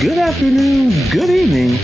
good afternoon, good evening,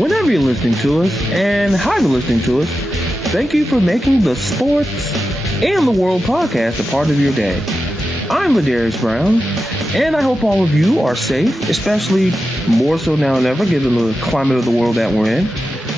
whenever you're listening to us, and how you're listening to us. Thank you for making the Sports and the World podcast a part of your day. I'm Ladarius Brown, and I hope all of you are safe, especially more so now than ever, given the climate of the world that we're in.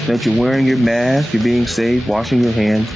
That you're wearing your mask, you're being safe, washing your hands.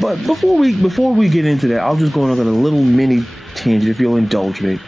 But before we before we get into that, I'll just go on a little mini tangent if you'll indulge me.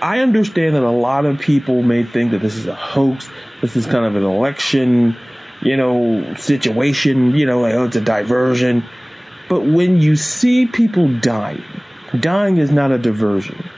I understand that a lot of people may think that this is a hoax. This is kind of an election, you know, situation. You know, like, oh, it's a diversion. But when you see people dying, dying is not a diversion.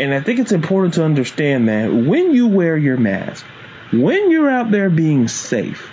And I think it's important to understand that when you wear your mask, when you're out there being safe,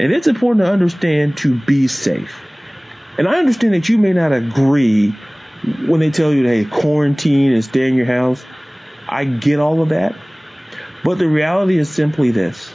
and it's important to understand to be safe. And I understand that you may not agree when they tell you, hey, quarantine and stay in your house. I get all of that. But the reality is simply this.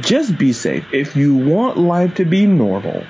Just be safe. If you want life to be normal,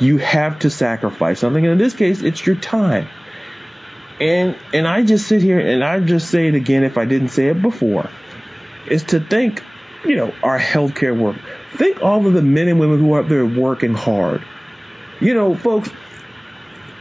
you have to sacrifice something. And in this case, it's your time. And and I just sit here and I just say it again if I didn't say it before. Is to think, you know, our healthcare work. Think all of the men and women who are up there working hard. You know, folks,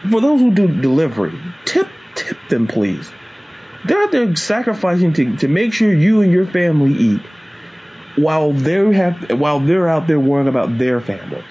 for those who do delivery, tip tip them please. They're out there sacrificing to, to make sure you and your family eat while they have while they're out there worrying about their family.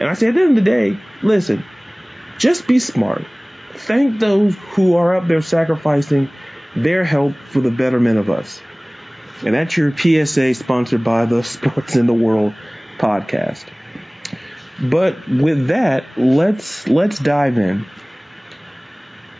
And I say at the end of the day, listen, just be smart. Thank those who are out there sacrificing their health for the betterment of us. And that's your PSA sponsored by the Sports in the World podcast. But with that, let's let's dive in.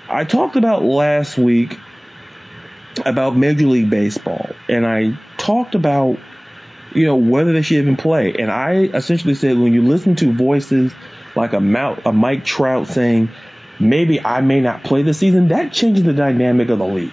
I talked about last week about Major League Baseball, and I talked about you know whether they should even play. And I essentially said when you listen to voices like a Mount, a Mike Trout saying maybe I may not play this season, that changes the dynamic of the league.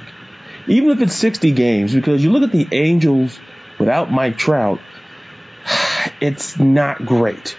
Even if it's 60 games, because you look at the Angels without Mike Trout, it's not great.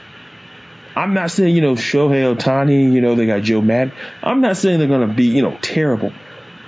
I'm not saying, you know, Shohei Ohtani, you know, they got Joe Maddon. I'm not saying they're going to be, you know, terrible.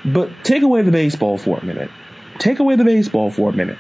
But take away the baseball for a minute. Take away the baseball for a minute.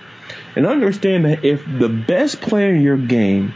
And understand that if the best player in your game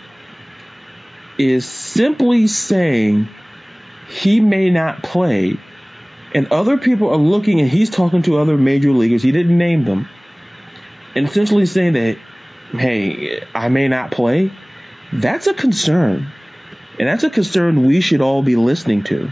is simply saying he may not play, and other people are looking and he's talking to other major leaguers, he didn't name them, and essentially saying that, hey, I may not play, that's a concern. And that's a concern we should all be listening to,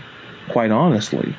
quite honestly.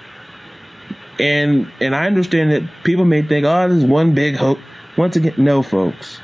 And and I understand that people may think, oh, this is one big hope. Once again, no, folks.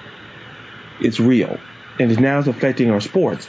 It's real. And it's now it's affecting our sports.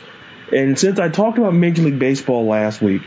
And since I talked about Major League Baseball last week,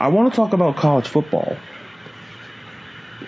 I want to talk about college football.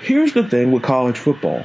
Here's the thing with college football.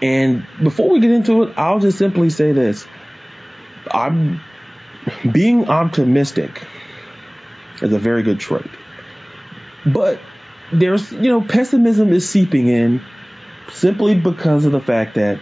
And before we get into it, I'll just simply say this. I'm being optimistic is a very good trait. But there's, you know, pessimism is seeping in simply because of the fact that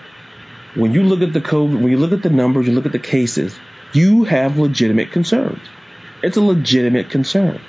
when you look at the COVID, when you look at the numbers, you look at the cases, you have legitimate concerns. It's a legitimate concern.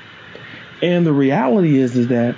And the reality is, is that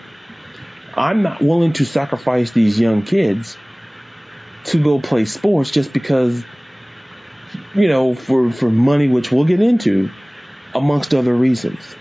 I'm not willing to sacrifice these young kids to go play sports just because you know, for, for money, which we'll get into, amongst other reasons.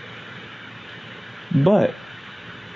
But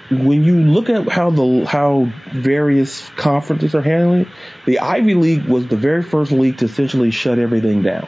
when you look at how the how various conferences are handling it, the Ivy League was the very first league to essentially shut everything down.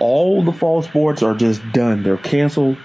All the fall sports are just done; they're canceled.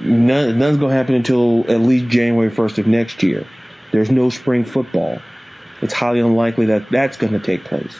None, none's going to happen until at least January 1st of next year. There's no spring football. It's highly unlikely that that's going to take place.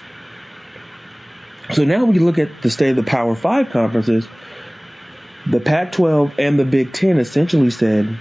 So now we look at the state of the Power Five conferences, the Pac 12 and the Big Ten essentially said,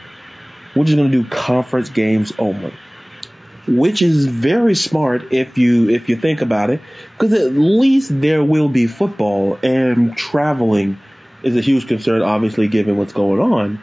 we're just going to do conference games only. Which is very smart if you if you think about it, because at least there will be football and traveling is a huge concern, obviously given what's going on.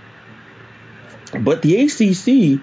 But the ACC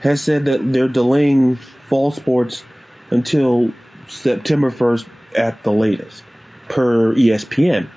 has said that they're delaying fall sports until September 1st at the latest, per ESPN.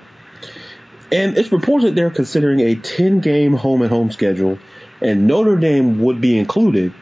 And it's reported they're considering a 10 game home and home schedule, and Notre Dame would be included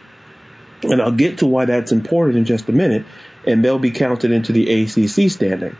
And I'll get to why that's important in just a minute, and they'll be counted into the ACC standing.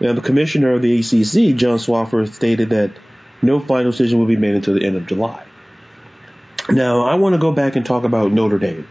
Now, the commissioner of the ACC, John Swofford, stated that no final decision will be made until the end of July. Now, I want to go back and talk about Notre Dame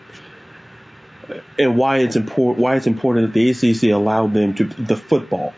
and why it's important. Why it's important that the ACC allowed them to the football,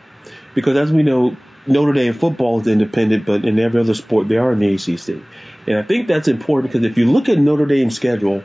because as we know, Notre Dame football is independent, but in every other sport they are in the ACC. And I think that's important because if you look at Notre Dame's schedule,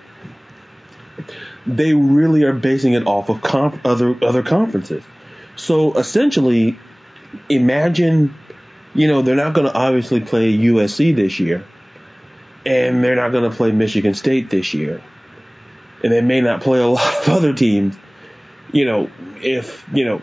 they really are basing it off of comp- other other conferences. So essentially, imagine, you know, they're not going to obviously play USC this year, and they're not going to play Michigan State this year, and they may not play a lot of other teams, you know, if you know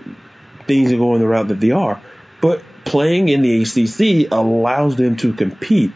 things are going the route that they are. But playing in the ACC allows them to compete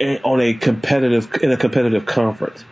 on a competitive in a competitive conference.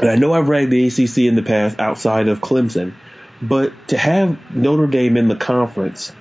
And I know I've ranked the ACC in the past outside of Clemson, but to have Notre Dame in the conference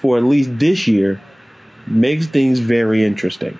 for at least this year makes things very interesting.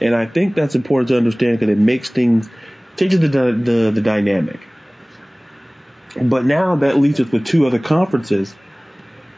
And I think that's important to understand because it makes things changes the, the the dynamic. But now that leaves us with two other conferences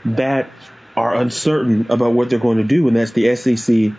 that are uncertain about what they're going to do, and that's the SEC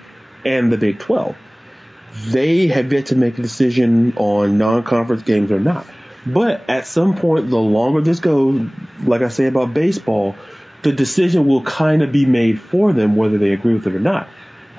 and the Big 12 they have yet to make a decision on non-conference games or not. But at some point, the longer this goes, like I say about baseball, the decision will kind of be made for them whether they agree with it or not.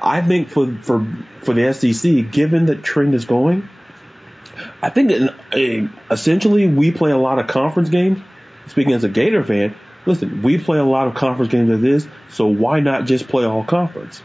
I think for for for the SEC, given the trend is going, I think eh, essentially we play a lot of conference games. Speaking as a Gator fan, listen, we play a lot of conference games as is, so why not just play all conference?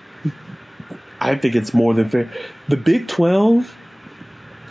I think it's more than fair. The Big 12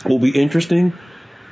will be interesting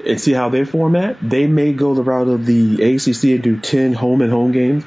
and see how they format. They may go the route of the ACC and do 10 home and home games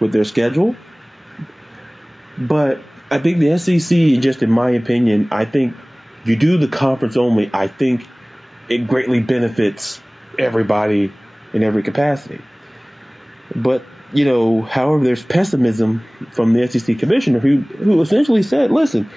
with their schedule. But I think the SEC, just in my opinion, I think you do the conference only. I think it greatly benefits everybody in every capacity. But you know, however, there's pessimism from the SEC commissioner who who essentially said, "Listen,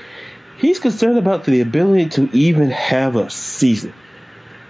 He's concerned about the ability to even have a season.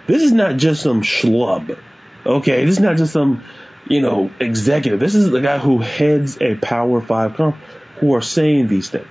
This is not just some schlub. Okay, this is not just some, you know, executive. This is the guy who heads a Power Five conference who are saying these things.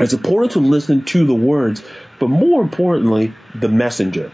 It's important to listen to the words, but more importantly, the messenger.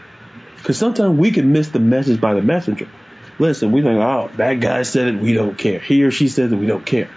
Because sometimes we can miss the message by the messenger. Listen, we think, oh, that guy said it, we don't care. He or she said it, we don't care.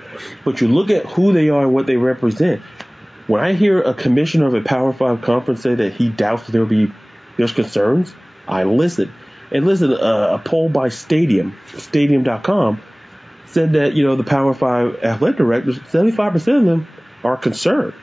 But you look at who they are and what they represent. When I hear a commissioner of a Power Five conference say that he doubts there'll be there's concerns, I listen. And listen, uh, a poll by Stadium, Stadium.com, said that you know the Power Five athletic directors, 75% of them are concerned,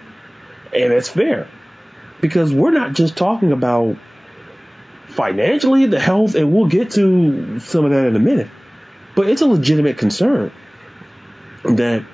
and it's fair because we're not just talking about financially the health, and we'll get to some of that in a minute, but it's a legitimate concern that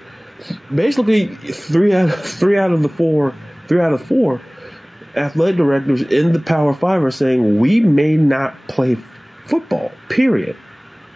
basically three out of, three out of the four three out of four athletic directors in the Power Five are saying we may not play football. Period.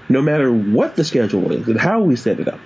No matter what the schedule is and how we set it up.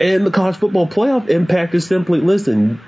And the college football playoff impact is simply listen.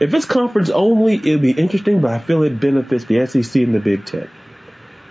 If it's conference only, it'll be interesting, but I feel it benefits the SEC and the Big Ten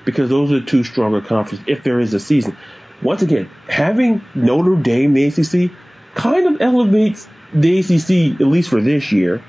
because those are two stronger conferences if there is a season. Once again, having Notre Dame, the ACC, kind of elevates the ACC, at least for this year.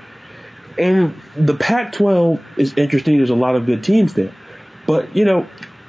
And the Pac 12 is interesting. There's a lot of good teams there. But, you know,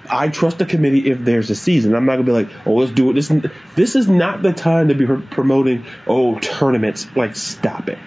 I trust the committee if there's a season. I'm not going to be like, oh, let's do it. This, this is not the time to be promoting, oh, tournaments. Like, stop it.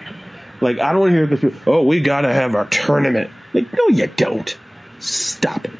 Like, I don't want to hear this, oh, we got to have our tournament. Like, no, you don't. Stop it.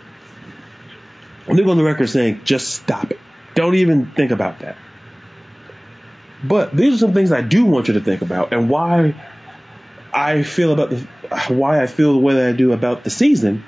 I'm going to go on the record saying, just stop it. Don't even think about that. But these are some things I do want you to think about and why I feel about the why I feel the way that I do about the season.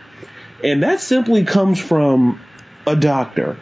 And that simply comes from a doctor.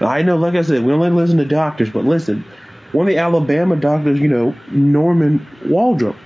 Now, I know, like I said, we only listen to doctors, but listen, one of the Alabama doctors, you know, Norman Waldrop,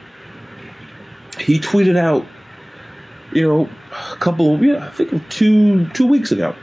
he tweeted out, you know, a couple of, yeah, I think two two weeks ago,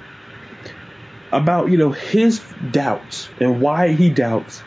about you know his doubts and why he doubts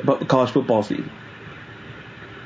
about the college football season.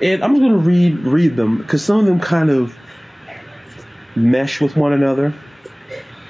And I'm just going to read read them because some of them kind of mesh with one another.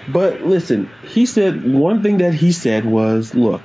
But listen, he said one thing that he said was, look,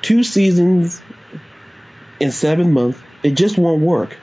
two seasons in seven months, it just won't work.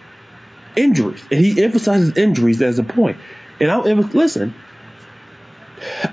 Injuries. And he emphasizes injuries as a point. And I'll listen,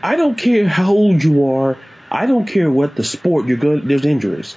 I don't care how old you are. I don't care what the sport you're good. There's injuries,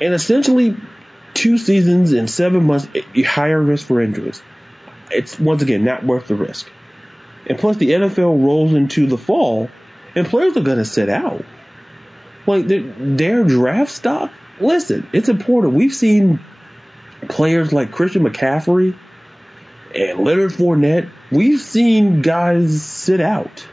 and essentially, two seasons in seven months, higher risk for injuries. It's once again not worth the risk. And plus, the NFL rolls into the fall, and players are going to sit out. Like their draft stock. Listen, it's important. We've seen players like Christian McCaffrey and Leonard Fournette. We've seen guys sit out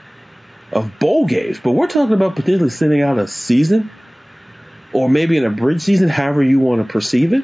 of bowl games, but we're talking about potentially sitting out a season or maybe in a bridge season, however you want to perceive it.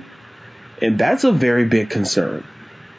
And that's a very big concern.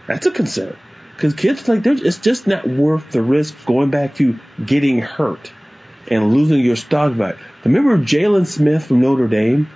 That's a concern. Because kids, like, it's just not worth the risk going back to getting hurt and losing your stock back. Remember Jaylon Smith from Notre Dame?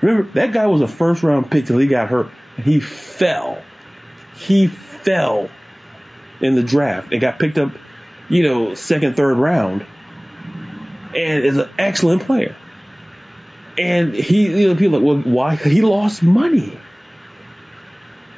Remember, that guy was a first round pick till he got hurt he fell. He fell in the draft and got picked up, you know, second, third round and is an excellent player. And he, you know, people like, well, why? He lost money.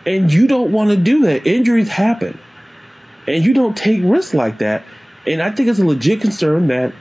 And you don't want to do that. Injuries happen. And you don't take risks like that. And I think it's a legit concern that,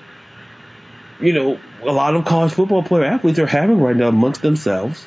you know, a lot of college football player athletes are having right now amongst themselves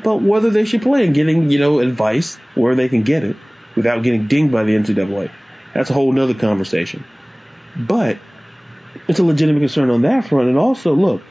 about whether they should play and getting, you know, advice where they can get it without getting dinged by the NCAA. That's a whole nother conversation. But it's a legitimate concern on that front. And also, look,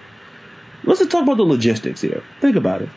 let's just talk about the logistics here. Think about it.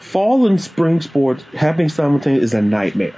Fall and spring sports happening simultaneously is a nightmare.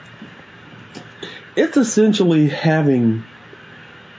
It's essentially having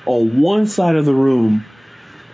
on one side of the room,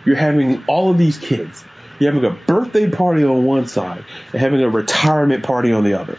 you're having all of these kids. You're having a birthday party on one side and having a retirement party on the other.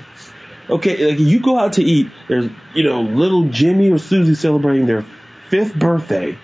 Okay, like you go out to eat, there's, you know, little Jimmy or Susie celebrating their fifth birthday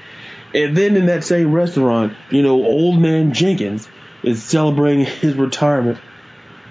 and then in that same restaurant, you know, old man Jenkins is celebrating his retirement,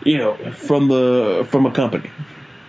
you know, from the from a company,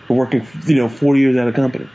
working, you know, 40 years at a company.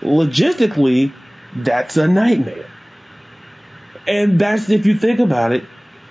Logistically, that's a nightmare. And that's if you think about it,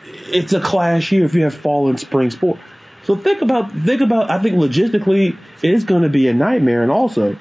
it's a clash here if you have fall and spring sport. So think about think about I think logistically it's going to be a nightmare and also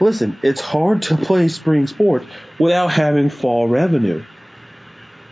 Listen, it's hard to play spring sports without having fall revenue.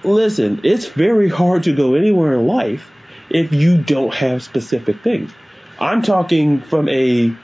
Listen, it's very hard to go anywhere in life if you don't have specific things. I'm talking from a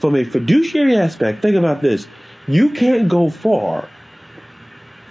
from a fiduciary aspect. Think about this. You can't go far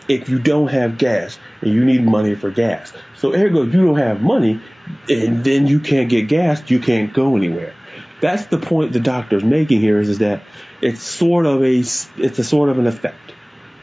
if you don't have gas and you need money for gas. So ergo, you don't have money and then you can't get gas, you can't go anywhere. That's the point the doctor's making here is, is that it's sort of a it's a sort of an effect.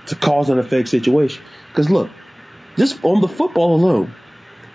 It's a cause and effect situation. Because look, just on the football alone,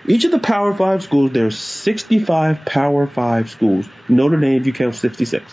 each of the Power Five schools, there's 65 Power Five schools. Notre Dame, if you count 66,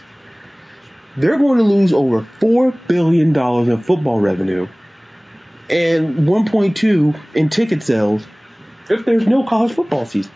they're going to lose over four billion dollars in football revenue and 1.2 in ticket sales if there's no college football season.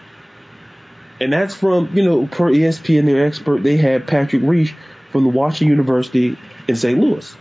And that's from, you know, per ESPN, their expert, they had Patrick Rishe from the Washington University in St. Louis.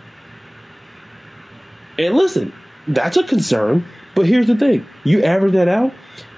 And listen, that's a concern, but here's the thing. You average that out,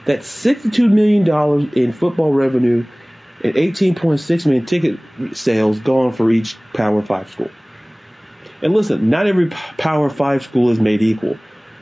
that's $62 million in football revenue and 18.6 million ticket sales gone for each Power 5 school. And listen, not every Power 5 school is made equal.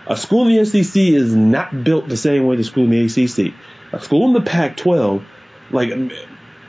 A school in the SEC is not built the same way the school in the ACC. A school in the Pac 12 like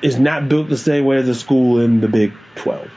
is not built the same way as a school in the Big 12.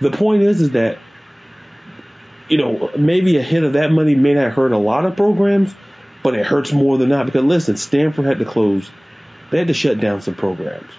The point is, is that you know maybe a hit of that money may not hurt a lot of programs, but it hurts more than not because listen, Stanford had to close, they had to shut down some programs.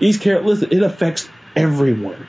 East Carolina, listen, it affects everyone.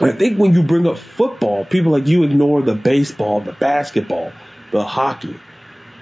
I think when you bring up football, people like you ignore the baseball, the basketball, the hockey,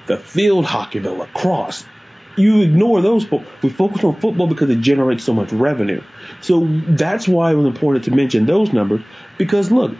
the field hockey, the lacrosse you ignore those. We focus on football because it generates so much revenue. So that's why it was important to mention those numbers because look,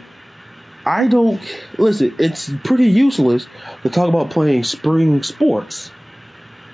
I don't listen. It's pretty useless to talk about playing spring sports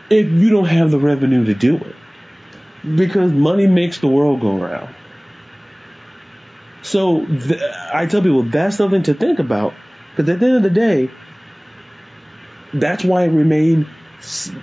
if you don't have the revenue to do it because money makes the world go around. So th- I tell people that's something to think about because at the end of the day, that's why I remain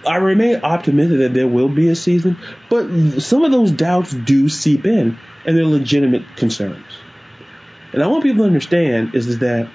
I remain optimistic that there will be a season, but some of those doubts do seep in, and they're legitimate concerns. And I want people to understand is, is that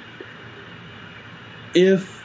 if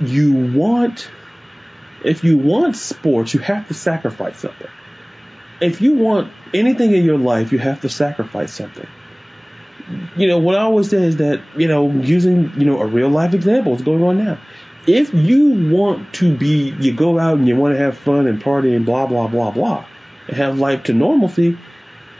you want if you want sports, you have to sacrifice something. If you want anything in your life, you have to sacrifice something. You know, what I always say is that, you know, using, you know, a real life example is going on now. If you want to be, you go out and you want to have fun and party and blah, blah, blah, blah, and have life to normalcy,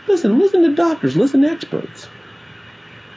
listen, listen to doctors, listen to experts.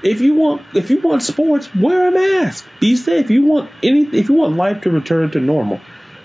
If you want, if you want sports, wear a mask. Be safe. If you want any, if you want life to return to normal,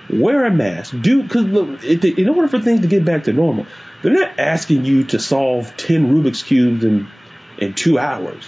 wear a mask. Do because look, in order for things to get back to normal, they're not asking you to solve ten Rubik's cubes in in two hours.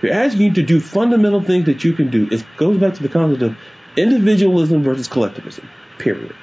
They're asking you to do fundamental things that you can do. It goes back to the concept of individualism versus collectivism. Period.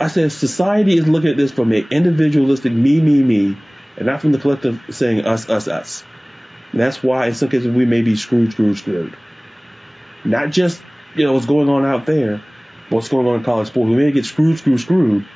I said society is looking at this from an individualistic me, me, me, and not from the collective saying us, us, us. And that's why in some cases we may be screwed, screwed, screwed. Not just you know, what's going on out there, but what's going on in college sports. We may get screwed, screwed, screwed.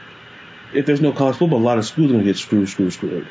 If there's no college football, a lot of schools are going to get screwed, screwed, screwed.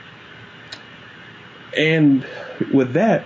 And with that,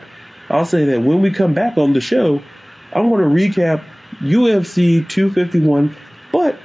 I'll say that when we come back on the show, I'm going to recap UFC 251, but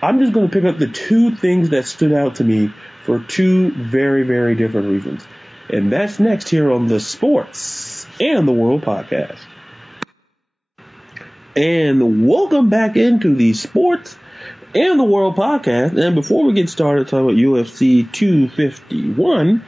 I'm just going to pick up the two things that stood out to me for two very, very different reasons. And that's next here on the Sports and the World podcast and welcome back into the Sports and the World podcast. And before we get started talking about UFC 251,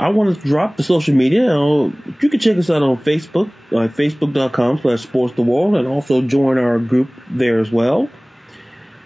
I want to drop the social media. You can check us out on Facebook, uh, facebook.com slash sports the world, and also join our group there as well.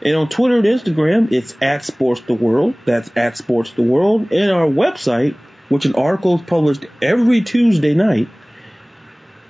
And on Twitter and Instagram, it's at sports the world. That's at sports the world. And our website, which an article is published every Tuesday night,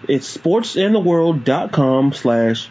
it's sportsandtheworld.com slash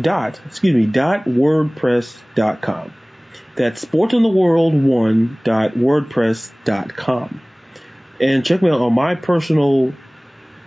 dot, excuse me, dot wordpress.com. That's sportsandtheworld1 dot wordpress.com. And check me out on my personal,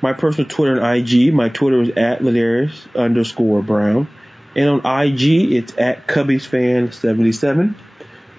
my personal Twitter and IG. My Twitter is at Ladarius underscore Brown. And on IG, it's at Cubbies Fan 77.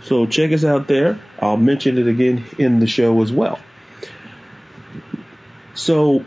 So check us out there. I'll mention it again in the show as well. So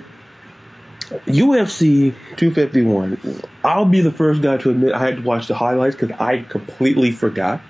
UFC 251. I'll be the first guy to admit I had to watch the highlights because I completely forgot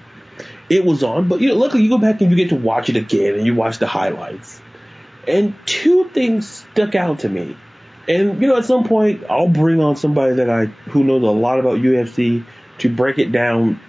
it was on. But you know, luckily you go back and you get to watch it again and you watch the highlights. And two things stuck out to me. And you know, at some point I'll bring on somebody that I who knows a lot about UFC to break it down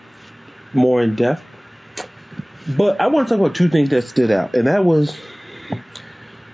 more in depth. But I want to talk about two things that stood out, and that was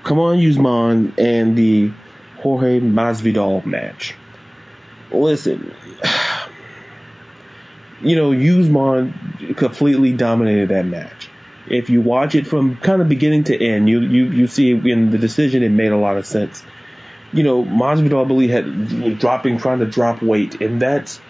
Kamaru Usman and the Jorge Masvidal match. Listen, you know, Usman completely dominated that match. If you watch it from kind of beginning to end, you you you see in the decision it made a lot of sense. You know, Masvidal, I believe, had dropping, trying to drop weight, and that's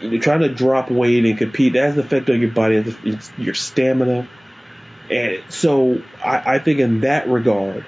you're trying to drop weight and compete. That has an effect on your body, it's your stamina, and so I, I think in that regard,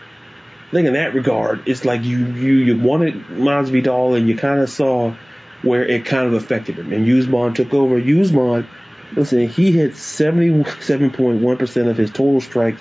I think in that regard, it's like you you you wanted Masvidal and you kind of saw where it kind of affected him. And Usman took over. Usman, listen, he hit 77.1% of his total strikes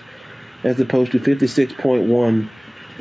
as opposed to 56.1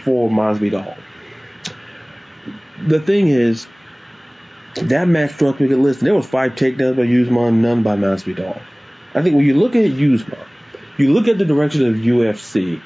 for Masvidal. The thing is, that match struck me. Listen, there was five takedowns by Usman, none by Masvidal. I think when you look at Usman, you look at the direction of UFC,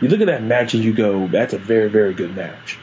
you look at that match and you go, that's a very, very good match.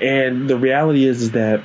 And the reality is, is that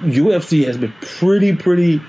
UFC has been pretty, pretty,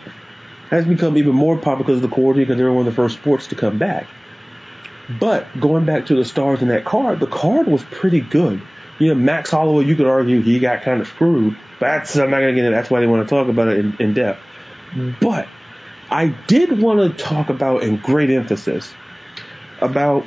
has become even more popular because of the quarantine because they were one of the first sports to come back. But going back to the stars in that card, the card was pretty good. You know, Max Holloway, you could argue he got kind of screwed. That's I'm not gonna get into. That's why they want to talk about it in, in depth. But I did want to talk about in great emphasis about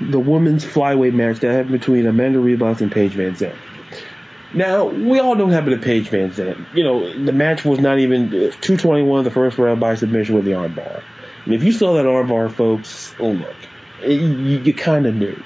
the women's flyweight match that happened between Amanda Ribas and Paige Van VanZant. Now, we all know what happened to Paige VanZant. You know, the match was not even uh, 221 the first round by submission with the armbar. And if you saw that armbar, folks, oh look, you, you kind of knew.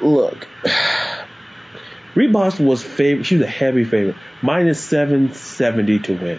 Look, Ribas was favorite. She was a heavy favorite, minus 770 to win.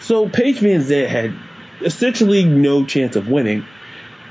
So Paige Van Zant had essentially no chance of winning.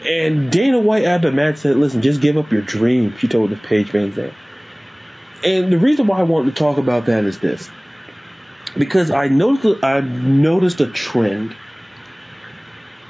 And Dana White after the match said, listen, just give up your dream, she told the Paige Van Zant. And the reason why I wanted to talk about that is this. Because I noticed I noticed a trend.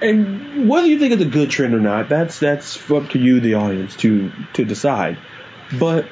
And whether you think it's a good trend or not, that's that's up to you, the audience, to to decide. But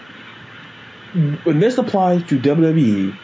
when this applies to WWE,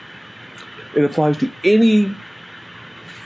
it applies to any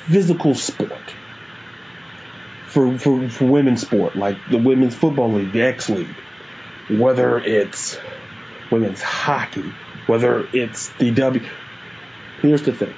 physical sport for, for, for women's sport, like the women's football league, the X League, whether it's women's hockey, whether it's the W. Here's the thing.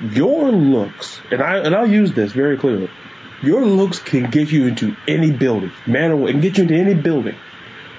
Your looks, and I and I'll use this very clearly. Your looks can get you into any building, man or woman, can get you into any building.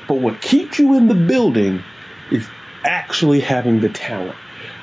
But what keeps you in the building is actually having the talent.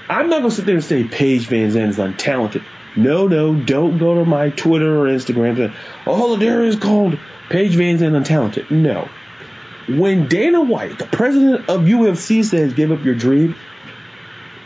I'm not gonna sit there and say Paige VanZant is untalented. No, no, don't go to my Twitter or Instagram and oh, there is called Paige VanZant untalented. No. When Dana White, the president of UFC, says give up your dream,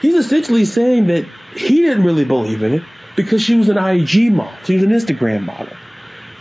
he's essentially saying that he didn't really believe in it because she was an IG model. She was an Instagram model.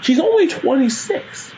She's only 26.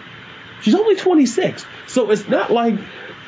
She's only 26. So it's not like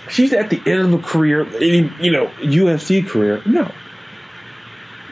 she's at the end of a career, you know, UFC career. No.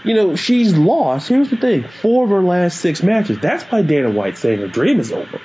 You know, she's lost. Here's the thing four of her last six matches. That's why Dana White saying her dream is over.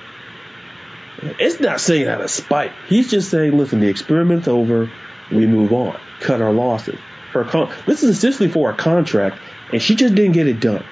It's not saying out of spite. He's just saying, listen, the experiment's over. We move on. Cut our losses. Her con- this is essentially for a contract, and she just didn't get it done.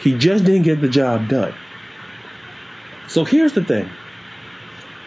He just didn't get the job done. So here's the thing.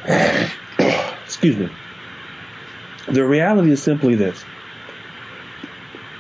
Excuse me. The reality is simply this.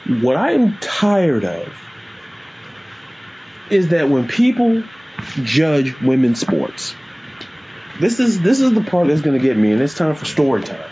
What I am tired of is that when people judge women's sports, this is this is the part that's going to get me, and it's time for story time.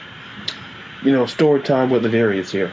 You know, story time with the various here,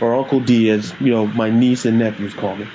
or Uncle D, as you know, my niece and nephews call me.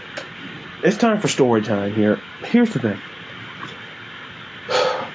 It's time for story time here. Here's the thing.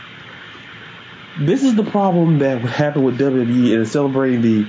This is the problem that would happen with WWE in celebrating the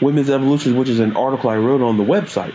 women's evolution, which is an article I wrote on the website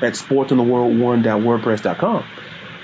at sportsintheworld1.wordpress.com.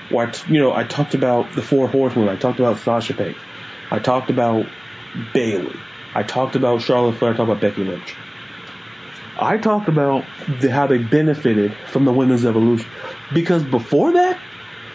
Where I, you know, I talked about the four horsemen. I talked about Sasha Banks. I talked about Bayley. I talked about Charlotte Flair. I talked about Becky Lynch. I talked about the, how they benefited from the women's evolution because before that,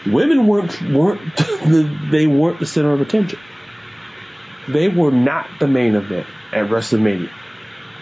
women weren't weren't the, they weren't the center of attention. They were not the main event at WrestleMania.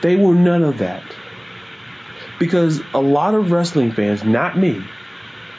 They were none of that. Because a lot of wrestling fans, not me,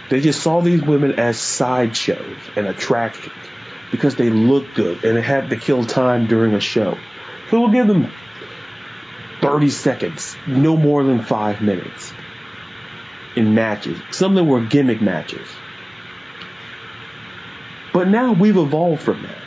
they just saw these women as sideshows and attractions because they look good and they had to kill time during a show. So we'll give them 30 seconds, no more than five minutes in matches. Some of them were gimmick matches. But now we've evolved from that.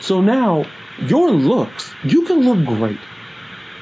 So now your looks, you can look great.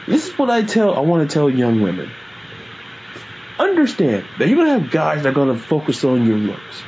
This is what I tell I want to tell young women. Understand that you're gonna have guys that are gonna focus on your looks.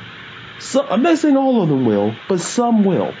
So, I'm not saying all of them will, but some will.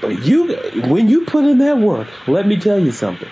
But you, when you put in that work, let me tell you something.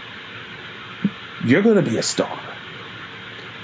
You're gonna be a star.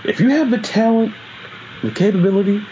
If you have the talent, the capability,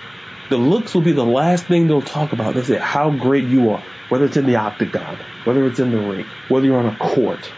the looks will be the last thing they'll talk about. They'll say how great you are, whether it's in the octagon, whether it's in the ring, whether you're on a court,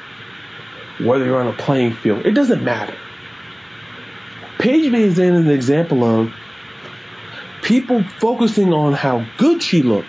whether you're on a playing field. It doesn't matter. Paige VanZant is an example of people focusing on how good she looked.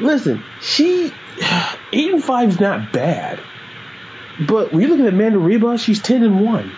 Listen, she eight and five is not bad, but when you look at Amanda Ribas, she's ten and one.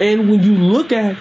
And when you look at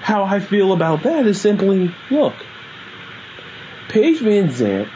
how I feel about that, is simply look, Paige Van Zant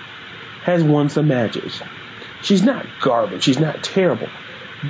has won some matches. She's not garbage. She's not terrible.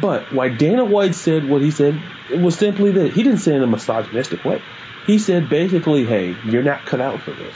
But why Dana White said what he said, it was simply that he didn't say it in a misogynistic way. He said basically, hey, you're not cut out for this.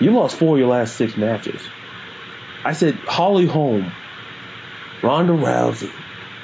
You lost four of your last six matches. I said Holly Holm, Ronda Rousey,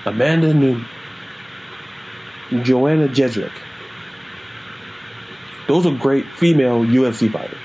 Amanda Nunes, Joanna Jedrzejczyk. Those are great female UFC fighters.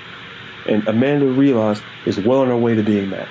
And Amanda Ribas is well on her way to being that.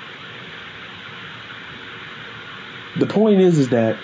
the point is, is that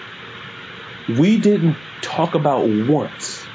we didn't talk about once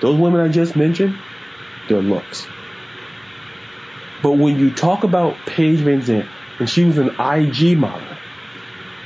those women I just mentioned, their looks. But when you talk about Paige VanZant, and she was an IG model,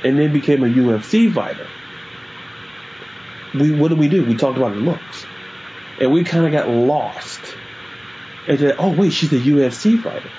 and then became a UFC fighter, we what did we do? We talked about her looks, and we kind of got lost. And said, oh wait, she's a UFC fighter.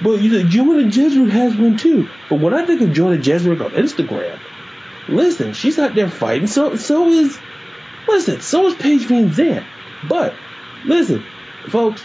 But you know, Joanna Jedrzejczyk has one too. But when I think of Joanna Jedrzejczyk on Instagram, listen, she's out there fighting. So so is listen, so is Paige VanZant. But listen, folks,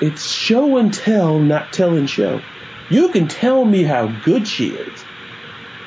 it's show and tell, not tell and show. You can tell me how good she is,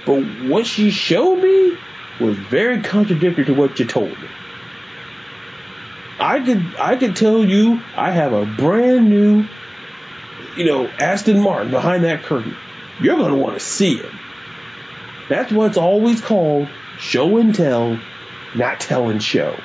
but what she showed me was very contradictory to what you told me. I could I could tell you I have a brand new, you know, Aston Martin behind that curtain. You're gonna want to see it. That's what's always called show and tell, not tell and show.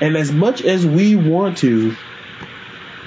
And as much as we want to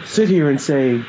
sit here and say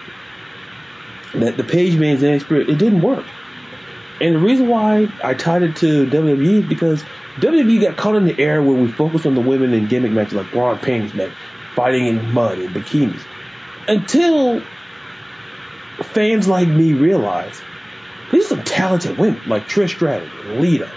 that the Paige VanZant experience, it didn't work. And the reason why I tied it to WWE is because WWE got caught in the era where we focused on the women in gimmick matches like bra and panties men fighting in mud and bikinis. Until fans like me realized these are some talented women like Trish Stratus Lita.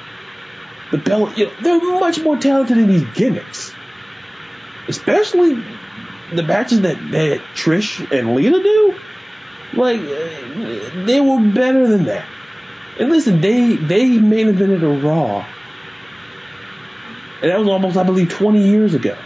The Bella, you know, they're much more talented than these gimmicks. Especially the matches that, that Trish and Lita do. Like, they were better than that. And listen, they they main evented a Raw. And that was almost, I believe, 20 years ago.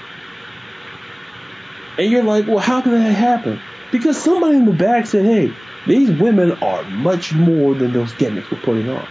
And you're like, well, how can that happen? Because somebody in the back said, hey, these women are much more than those gimmicks we're putting on.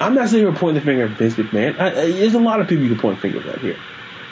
I'm not saying we're pointing the finger at Vince McMahon. I, I, there's a lot of people you can point fingers at here.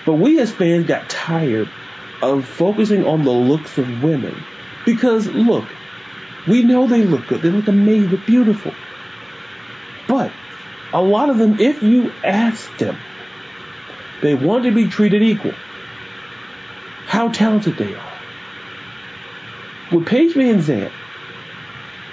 But we as fans got tired of focusing on the looks of women. Because, look, we know they look good. They look amazing. They're beautiful. But a lot of them, if you ask them, they want to be treated equal. How talented they are. With Paige VanZant,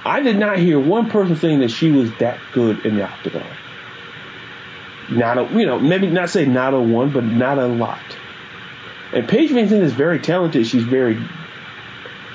I did not hear one person saying that she was that good in the octagon. Not a, you know, maybe not say not a one, but not a lot. And Paige VanZant is very talented. She's very,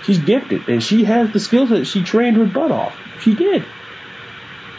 she's gifted, and she has the skills that she trained her butt off. She did.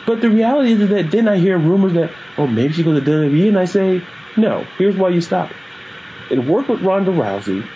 But the reality is that then I hear rumors that, oh, maybe she goes to WWE, and I say, no. Here's why you stop it. Worked with Ronda Rousey,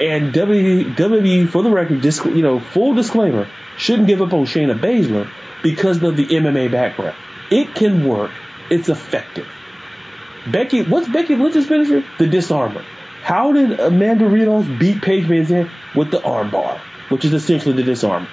and WWE, for the record, just you know, full disclaimer, shouldn't give up on Shayna Baszler because of the MMA background. It can work. It's effective. Becky, what's Becky Lynch's finisher? The Dis-arm-her. How did Amanda Ribas beat Paige VanZant with the armbar, which is essentially the disarm?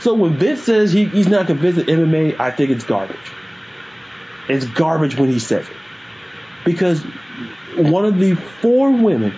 So when Vince says he, he's not convinced of MMA, I think it's garbage. It's garbage when he says it. Because one of the four women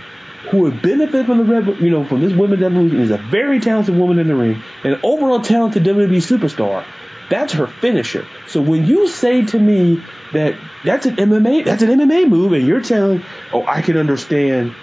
who would benefit from the you know, from this women's evolution is a very talented woman in the ring, an overall talented WWE superstar. That's her finisher. So when you say to me that that's an MMA, that's an MMA move, and you're telling, oh, I can understand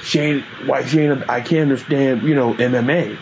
Shane, why Shane, I can't understand, you know, MMA.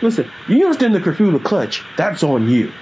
Listen, you understand the Kirifuda clutch, that's on you.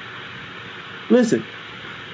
Listen,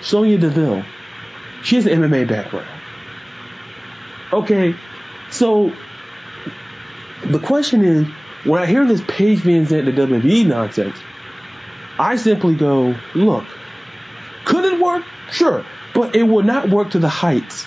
Sonya Deville, she has an MMA background. Okay, so the question is, when I hear this Paige VanZant the WWE nonsense, I simply go, look, could it work? Sure. But it would not work to the heights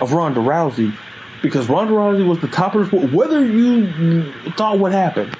of Ronda Rousey because Ronda Rousey was the top of the sport. Whether you thought what happened,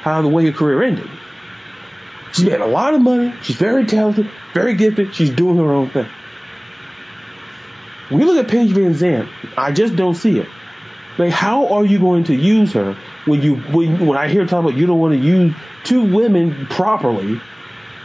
how the way her career ended. She made a lot of money. She's very talented, very gifted. She's doing her own thing. When you look at Paige VanZant. I just don't see it. Like, how are you going to use her when you when, when I hear talk about you don't want to use two women properly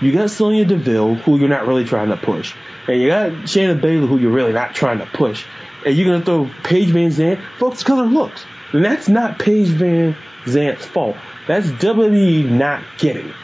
you got Sonya Deville, who you're not really trying to push. And you got Shayna Baszler, who you're really not trying to push. And you're going to throw Paige VanZant, folks, because her looks. And that's not Paige Van Zant's fault. That's WWE not getting it.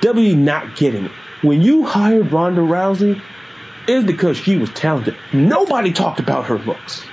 WWE not getting it. When you hired Ronda Rousey, it's because she was talented. Nobody talked about her looks.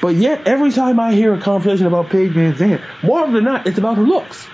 But yet, every time I hear a conversation about Paige VanZant, more than not, it's about her looks.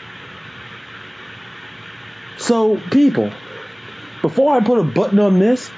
So, people, before I put a button on this,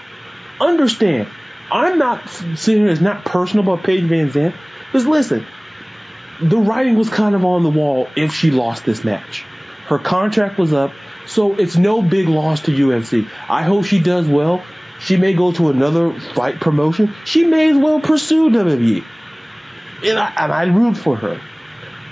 understand, I'm not sitting here, it's not personal about Paige VanZant. Just listen, the writing was kind of on the wall if she lost this match. Her contract was up, so it's no big loss to UFC. I hope she does well. She may go to another fight promotion. She may as well pursue WWE. And I, and I root for her.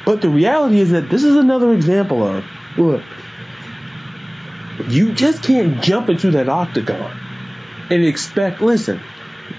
But the reality is that this is another example of, look, you just can't jump into that octagon and expect, listen,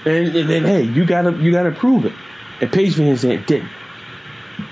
and, and then hey, you gotta you gotta prove it. And Paige VanZant didn't.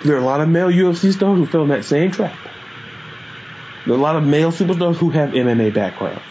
There are a lot of male UFC stars who fell in that same trap. There are a lot of male superstars who have MMA backgrounds.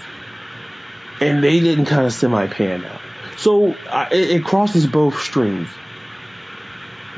And they didn't kind of semi pan out. So I, it, it crosses both streams.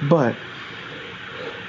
But,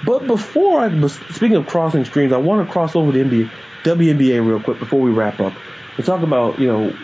but before I, speaking of crossing streams, I want to cross over to NBA, WNBA real quick before we wrap up. We'll talk about, you know,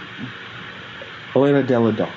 Elena Delle Donne.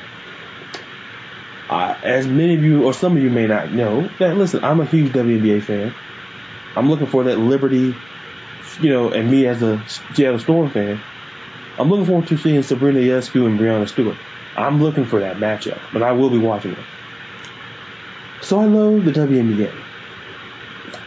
Uh, as many of you, or some of you may not know, that listen, I'm a huge WNBA fan. I'm looking for that Liberty you know, and me as a Seattle Storm fan, I'm looking forward to seeing Sabrina Ionescu and Breanna Stewart. I'm looking for that matchup, but I will be watching it. So I love the WNBA.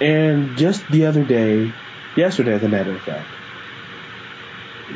And just the other day, yesterday as a matter of fact,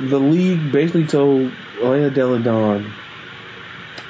the league basically told Elena Delle Donne,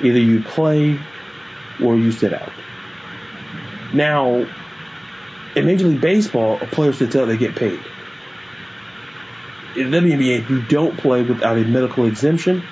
either you play or you sit out. Now, in Major League Baseball, a player sits out, they get paid in the WNBA, if you don't play without a medical exemption,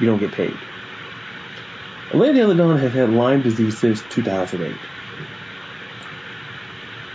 you don't get paid. Elena Delle Donne has had Lyme disease since 2008.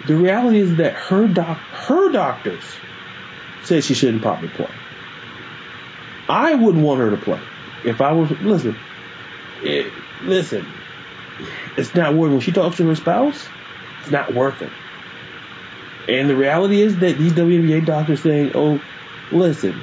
The reality is that her doc, her doctors said she shouldn't probably play. I wouldn't want her to play. If I was, listen, it, listen, it's not working. When she talks to her spouse, it's not working. And the reality is that these WNBA doctors saying, oh, Listen,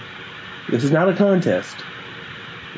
this is not a contest.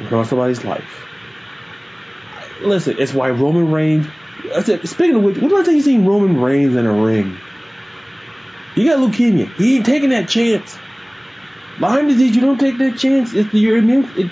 It's on somebody's life. Listen, it's why Roman Reigns. I said, speaking of which, when did I tell you seen Roman Reigns in a ring? He got leukemia. He ain't taking that chance. Lyme disease, you don't take that chance. If your immune it,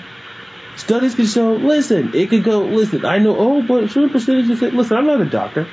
studies can show. Listen, it could go. Listen, I know. Oh, but certain percentages say. Listen, I'm not a doctor.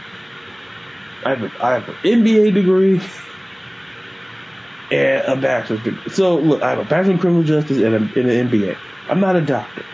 I have, a, I have an MBA degree and a bachelor's degree. So look, I have a bachelor in criminal justice and, a, and an MBA. I'm not a doctor.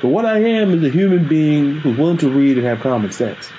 But what I am is a human being who's willing to read and have common sense.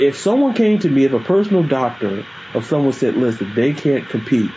If someone came to me, if a personal doctor of someone said, listen, they can't compete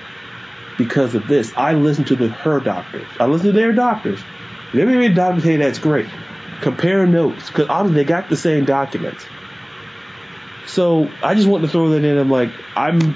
because of this, I listen to the her doctors. I listen to their doctors. And every doctors say that's great. Compare notes, because obviously they got the same documents. So I just want to throw that in. I'm like, I'm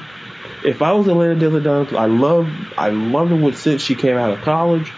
if I was Elena Delle Donne, I love I loved her since she came out of college.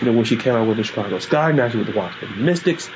You know, when she came out with the Chicago Sky, now she's with the Washington Mystics,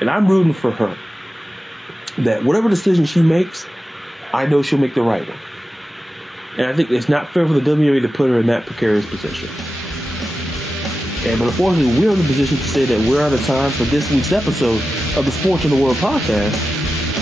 and I'm rooting for her. That whatever decision she makes, I know she'll make the right one. And I think it's not fair for the WWE to put her in that precarious position. And but unfortunately, we're in the position to say that we're out of time for this week's episode of the Sports in the World podcast.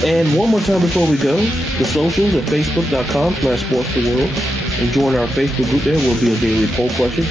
And one more time before we go, the socials at facebook.com slash sportstheworld. And join our Facebook group there will be a daily poll question.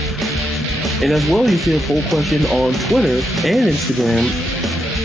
And as well, you see a poll question on Twitter and Instagram.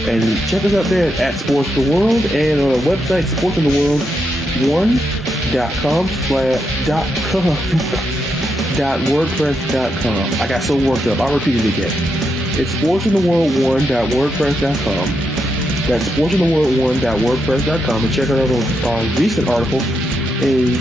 And check us out there at Sports the World and on our website, sportsintheworld1.com slash dot com dot wordpress.com. I got so worked up. I'll repeat it again. It's sportsintheworld1.wordpress.com that's sportsintheworld1.wordpress.com and check out our, our recent article, a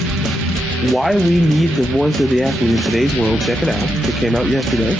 why we need the voice of the athlete in today's world. Check it out. It came out yesterday.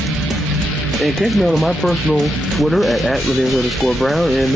And catch me on my personal Twitter at, at underscore Brown and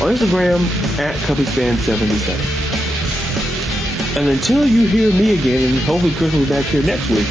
on Instagram at CubbiesFan77. And until you hear me again, and hopefully Chris will be back here next week,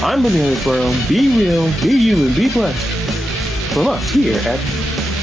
I'm Bananas Brown. Be real, be you, and be blessed. From us here at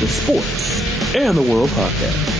the Sports and the World Podcast.